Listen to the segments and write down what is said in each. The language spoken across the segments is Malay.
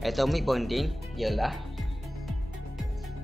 atomic bonding ialah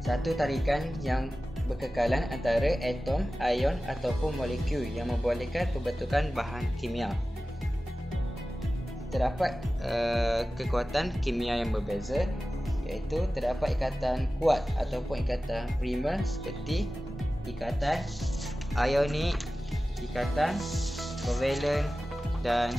satu tarikan yang berkekalan antara atom, ion ataupun molekul yang membolehkan pembentukan bahan kimia. Terdapat uh, kekuatan kimia yang berbeza iaitu terdapat ikatan kuat ataupun ikatan primer seperti ikatan ionik, ikatan covalent dan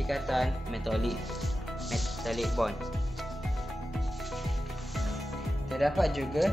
ikatan metalik metalik bond. Terdapat juga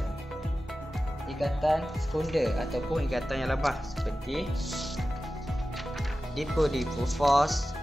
ikatan sekunder ataupun ikatan yang lemah seperti dipo-dipo force,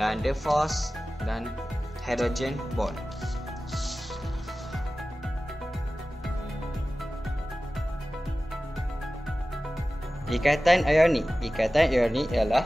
Lander force dan hydrogen bond. Ikatan ionik Ikatan ionik ialah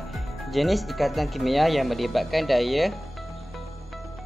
jenis ikatan kimia yang melibatkan daya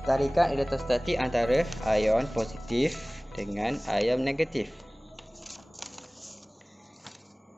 tarikan elektrostatik antara ion positif dengan ion negatif.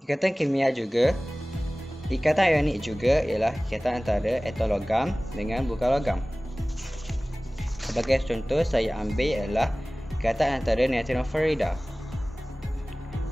Ikatan kimia juga Ikatan ionik juga ialah ikatan antara atom logam dengan bukan logam. Sebagai contoh saya ambil ialah ikatan antara natrium fluorida.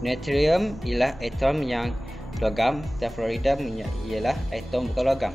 Natrium ialah atom yang logam dan fluorida ialah atom bukan logam.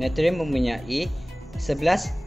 Natrium mempunyai 11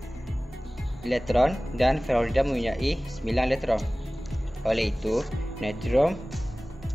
elektron dan fluorida mempunyai 9 elektron. Oleh itu, natrium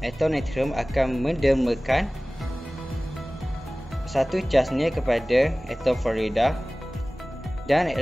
atom natrium akan mendemakan satu charge-nya kepada atom fluorida dan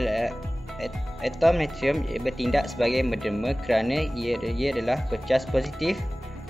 atom natrium bertindak sebagai mendema kerana ia, ia adalah bercas positif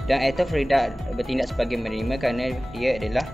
dan atom fluorida bertindak sebagai menerima kerana dia adalah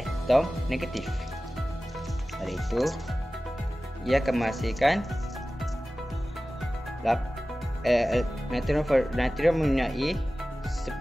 atom negatif. Oleh itu, ia akan menghasilkan eh, natrium, natrium mempunyai 10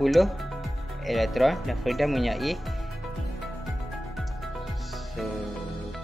elektron dan fluorida mempunyai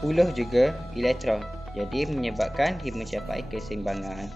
10 juga elektron. Jadi menyebabkan dia mencapai keseimbangan.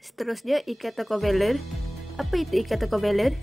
Seterusnya ikatan kovalent. Apa itu ikatan kovalent?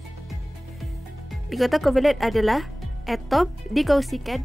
Ikatan kovalent adalah atom dikongsikan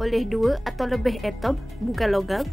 oleh dua atau lebih atom bukan logam.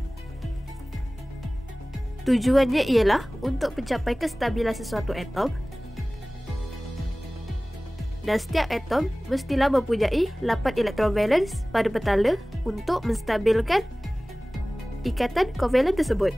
Tujuannya ialah untuk mencapai kestabilan sesuatu atom. Dan setiap atom mestilah mempunyai 8 elektron valence pada petala untuk menstabilkan ikatan kovalent tersebut.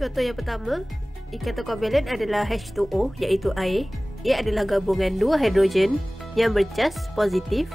Contoh yang pertama, ikatan kovalent adalah H2O iaitu air. Ia adalah gabungan dua hidrogen yang bercas positif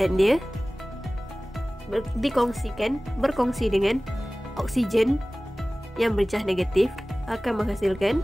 dan dia ber- dikongsikan berkongsi dengan oksigen yang bercas negatif akan menghasilkan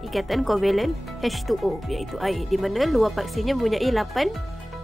ikatan kovalent H2O iaitu air di mana luar paksinya mempunyai 8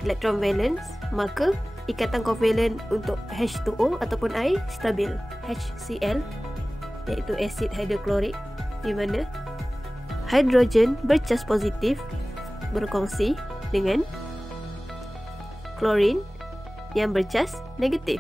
elektron valence maka ikatan kovalent untuk H2O ataupun air stabil HCl iaitu asid hidroklorik di mana hidrogen bercas positif berkongsi dengan klorin yang bercas negatif.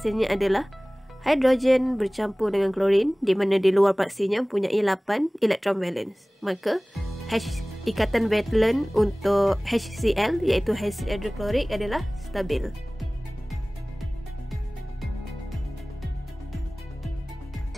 Hasilnya adalah hidrogen bercampur dengan klorin di mana di luar paksinya mempunyai 8 elektron valence. Maka H ikatan valent untuk HCl iaitu hidroklorik adalah stabil.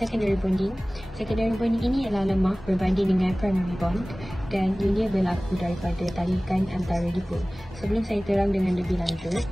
secondary bonding. Secondary bonding ini adalah lemah berbanding dengan primary bond dan ia berlaku daripada talikan antara dipol. Sebelum saya terang dengan lebih lanjut,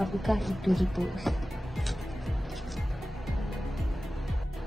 apakah itu dipols?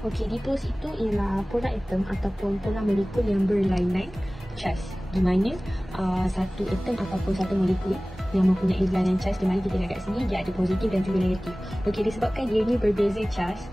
Okey, dipols itu ialah pola atom ataupun pola molekul yang berlainan charge di mana uh, satu atom ataupun satu molekul yang mempunyai berlainan charge di mana kita lihat kat sini dia ada positif dan juga negatif. Okey, disebabkan dia ni berbeza charge,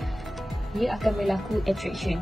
ia akan berlaku attraction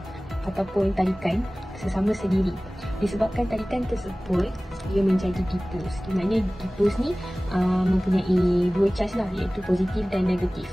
ataupun tarikan sesama sendiri. Disebabkan tarikan tersebut, ia menjadi dipose. Di mana dipose ni uh, mempunyai dua charge lah iaitu positif dan negatif.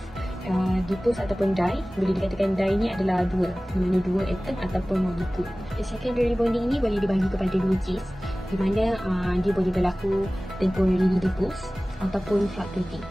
Uh, dipose ataupun die, boleh dikatakan die ni adalah dua. Mana dua atom ataupun molekul. Secondary bonding ni boleh dibagi kepada dua case. Di mana uh, dia boleh berlaku temporary dipose ataupun fluctuating.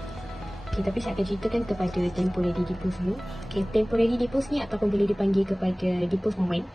Okay, tapi saya akan ceritakan kepada temporary dipose dulu. Okay, temporary dipose ni ataupun boleh dipanggil kepada dipose moment.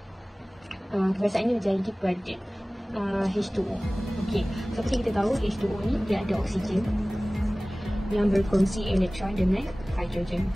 Uh, kebiasaannya menjadi pada uh, H2O. Okay, seperti kita tahu H2O ni dia ada oksigen. yang berkongsi elektron dengan hidrogen.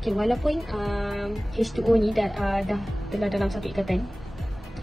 Okay, walaupun um, H2O ni dah, uh, dah telah dalam satu ikatan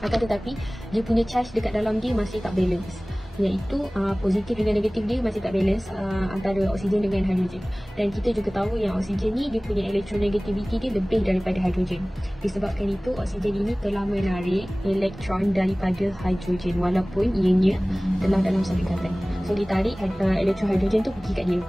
akan tetapi dia punya charge dekat dalam dia masih tak balance iaitu uh, positif dengan negatif dia masih tak balance uh, antara oksigen dengan hidrogen. Dan kita juga tahu yang oksigen ni dia punya electronegativity dia lebih daripada hidrogen. Disebabkan itu oksigen ini telah menarik elektron daripada hidrogen walaupun ianya telah dalam satu ikatan so ditarik uh, elektron hidrogen tu pergi kat dia.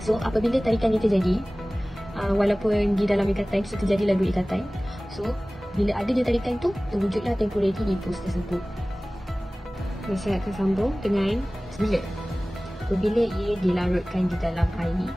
So apabila tarikan ini terjadi uh, walaupun di dalam ikatan itu terjadilah dua ikatan. So bila ada je tarikan tu terwujudlah temporary nipus tersebut saya akan sambung dengan bila apabila ia dilarutkan di dalam air.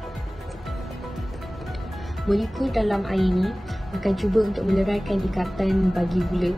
Molekul dalam air ni akan cuba untuk meleraikan ikatan bagi gula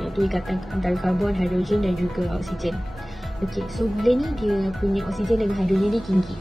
iaitu ikatan antara karbon, hidrogen dan juga oksigen. Okey, so gula ni dia punya oksigen dengan hidrogen dia tinggi.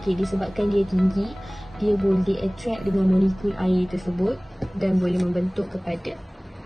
Okey, disebabkan dia tinggi dia boleh attract dengan molekul air tersebut dan boleh membentuk kepada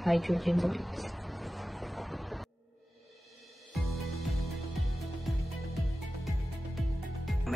hydrogen bonds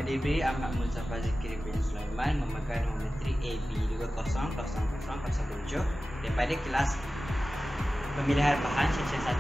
diberi Ahmad Muzaffar Zakiri bin Sulaiman memegang nombor menteri AB200007 daripada kelas pemilihan bahan section 1.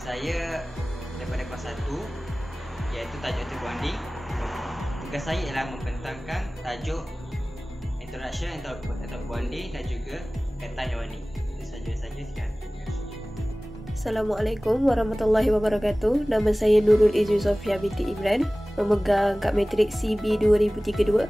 Saya daripada kelas 1 iaitu tajuk interbonding. Tugas saya ialah membentangkan tajuk introduction atau bonding dan juga kata ioni. Itu saja sekian. Assalamualaikum warahmatullahi wabarakatuh. Nama saya Nurul Izzu Sofia binti Imran, memegang kad matrik CB 2032.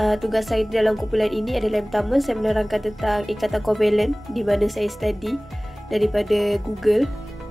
Uh, tugas saya dalam kumpulan ini adalah yang pertama saya menerangkan tentang ikatan kovalent di mana saya study daripada Google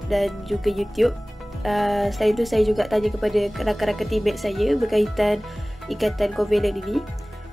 dan juga YouTube. Uh, selain itu saya juga tanya kepada rakan-rakan teammate saya berkaitan ikatan kovalent ini.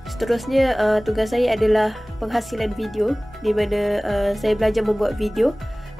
Seterusnya uh, tugas saya adalah penghasilan video di mana uh, saya belajar membuat video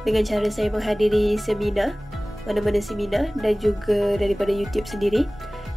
dengan cara saya menghadiri seminar mana-mana seminar dan juga daripada YouTube sendiri.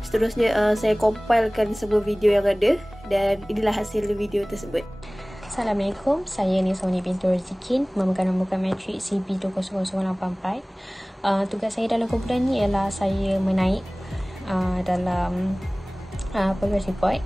Seterusnya uh, saya compilekan semua video yang ada dan inilah hasil video tersebut. Assalamualaikum, saya ni Sony binti Rezikin memegang nombor metrik CB20084. Uh, tugas saya dalam kumpulan ni ialah saya menaik uh, dalam uh, progress report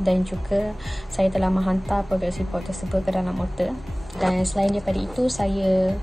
dan juga saya telah menghantar progress report tersebut ke dalam motor. Dan selain daripada itu saya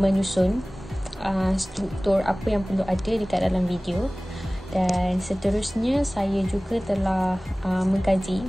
menyusun uh, struktur apa yang perlu ada dekat dalam video. Dan seterusnya saya juga telah uh, mengkaji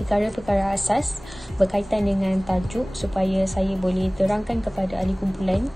perkara-perkara asas berkaitan dengan tajuk supaya saya boleh terangkan kepada ahli kumpulan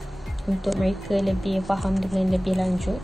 untuk mereka lebih faham dengan lebih lanjut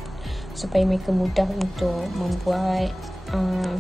supaya mereka mudah untuk membuat uh,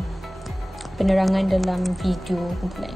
penerangan dalam video kumpulan.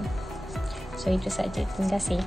So itu saja. Terima kasih.